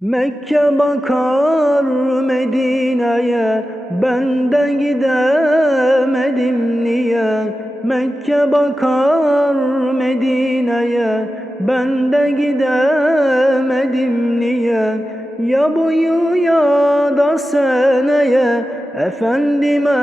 Mekke bakar Medine'ye ben de gidemedim niye? Mekke bakar Medine'ye ben de gidemedim niye? Ya bu ya da seneye Efendime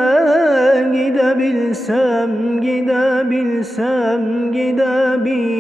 gidebilsem, gidebilsem, gidebilsem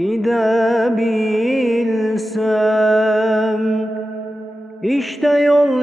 gidebilsem. İşte yol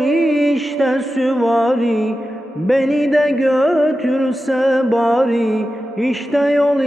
işte süvari Beni de götürse bari. İşte yol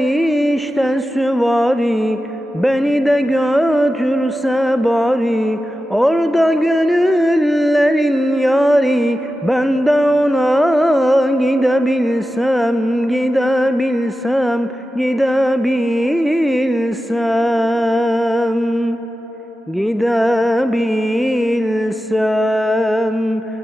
işte süvari Beni de götürse bari. Orada gönüllerin yari Ben de ona gidebilsem Gidebilsem Gidebilsem Gidebilsem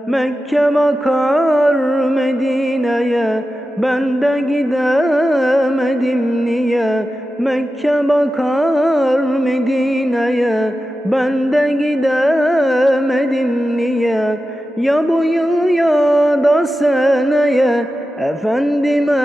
Mekke bakar Medine'ye Ben de gidemedim niye? Mekke bakar Medine'ye Ben de gidemedim niye? Ya bu yıl ya da seneye Efendime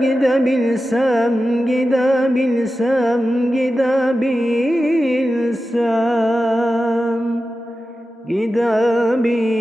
gidebilsem, gidebilsem, gidebilsem, gidebilsem.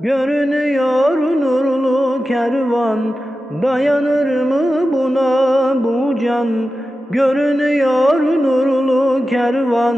Görünüyor nurlu kervan, dayanır mı buna bu can? Görünüyor nurlu kervan,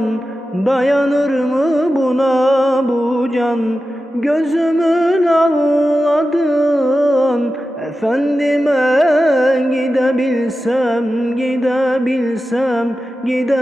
dayanır mı buna bu can? Gözümün ağladığın Efendime gidebilsem, gidebilsem, gidebilsem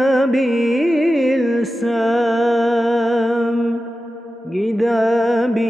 Gidebilsem.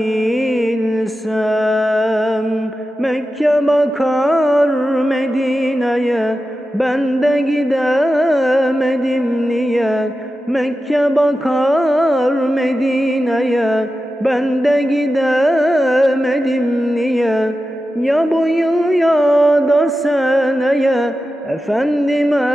Mekke bakar Medine'ye Ben de gidemedim niye? Mekke bakar Medine'ye ben de gidemedim niye? Ya bu yıl ya da seneye. Efendime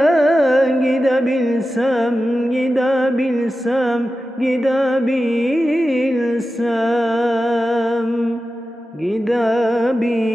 gidebilsem, gidebilsem, gidebilsem, gidebilsem.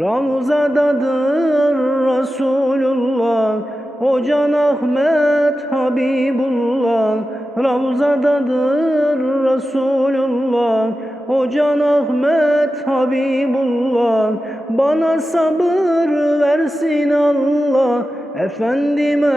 Ravzadadır Resulullah, Hocan Ahmet Habibullah, Ravzadadır Resulullah. Hocan Ahmet Habibullah. Bana sabır versin Allah. Efendime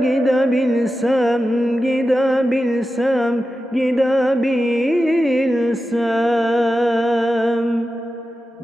gidebilsem, gidebilsem, gidebilsem,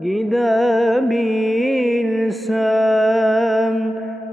gidebilsem.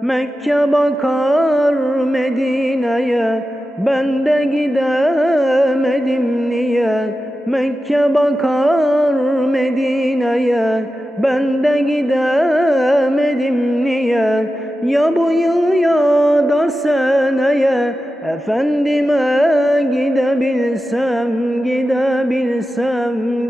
Mekke bakar Medine'ye ben de gidemedim niye? Mekke bakar Medine'ye. Ben de gidemedim niye? Ya bu yıl ya da seneye. Efendime gidebilsem Gidebilsem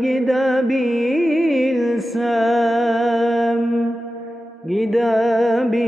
Gidebilsem Gidebilsem